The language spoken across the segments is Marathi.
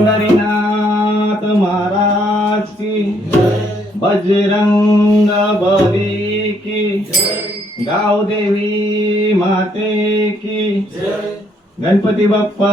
पंढरीनाथ महाराज की बजरंग बली की गावदेवी माते की गणपती बाप्पा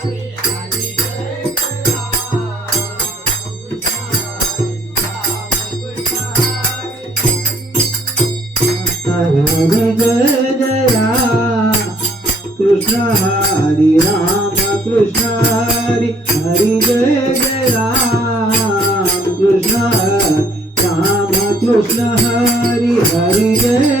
कृष्ण हरे हरे जय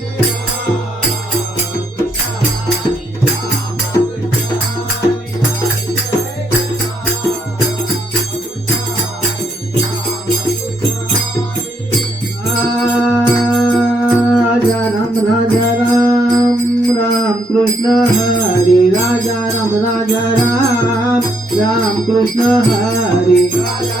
राम कृष्ण हरे राजा राम राजा राम राम कृष्ण हरे राजा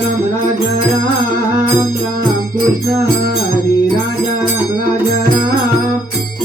राम राजा राम राम कृष्ण हरे राजा राम राजा राम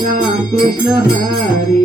राम कृष्ण हरे।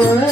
हरे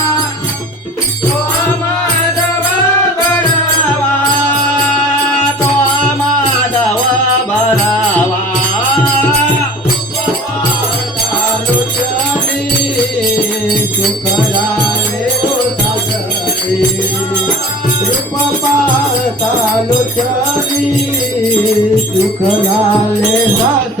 सुखलाले साध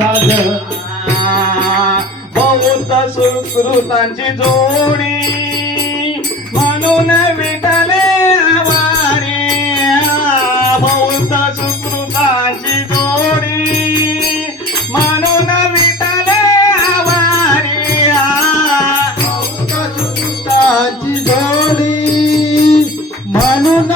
बहुत सुकृतांची जोडी. म्हणून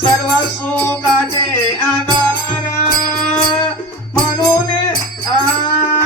सर्व सुखाचे आधार. म्हणून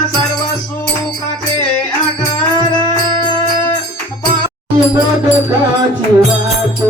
सर्व सुखाचे आधार. दुःखाची वाट.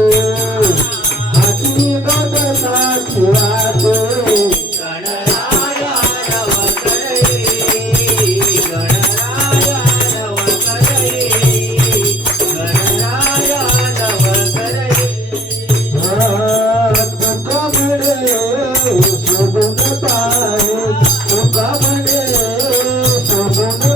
हाती दुःखाची वाट.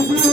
गणपती दुर्गाना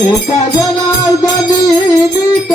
एका जनार्दनी नीट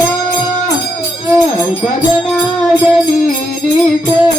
एका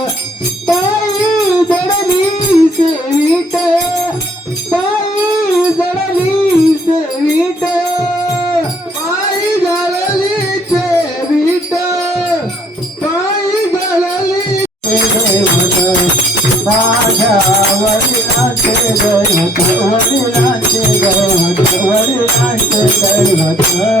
माझ्या वडिलांचे दैवत वडिलांचे दैवत वडिलांचे दैवत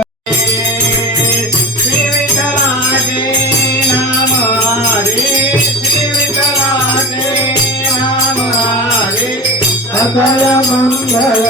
सकल मंगल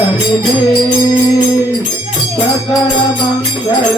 सकल मंगल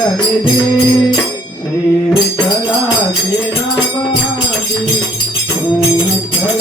श्री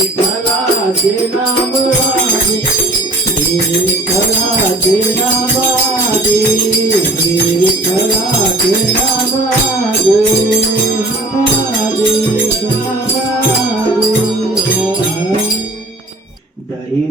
दही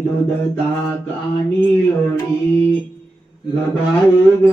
दूध ताक आणि लोणी गबाई ग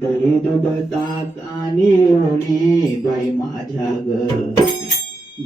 दही दूध ताक आणि लोणी बाई माझ्या ग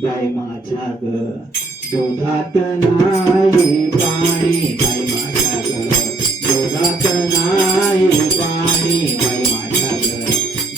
गाय माझ्या ग. दुधात नाही पाणी गाय माझ्या ग. दुधात नाही पाणी गाय माझ्या ग.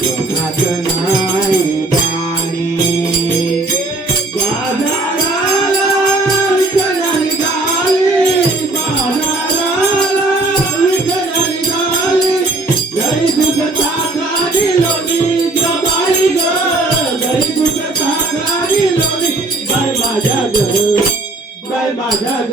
दुधात नाही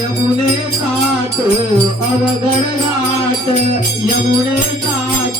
यमुने काट अवगड यमुने काट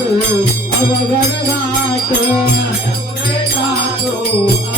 अवगड घाट यमुने काट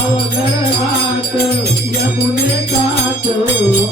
अवघड यमुने काट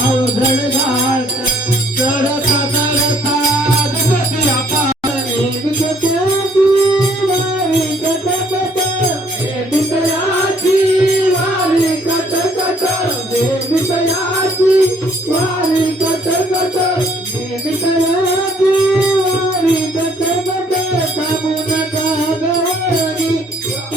अवघड घाट चढता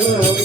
Oh,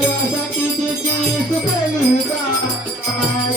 देवासाठी तिची सुखलिका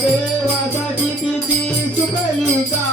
देवासाठी तिची सुखलिका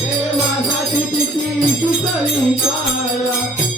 देवासाठी तिची सुखलिका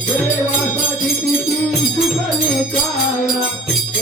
देवासाठी तिची सुखलिका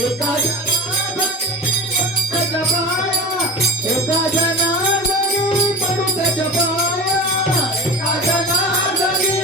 एका जपाया एका जनादनी पडूत जपाया एका जनादनी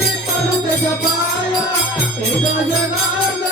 एका जनादनी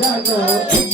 那个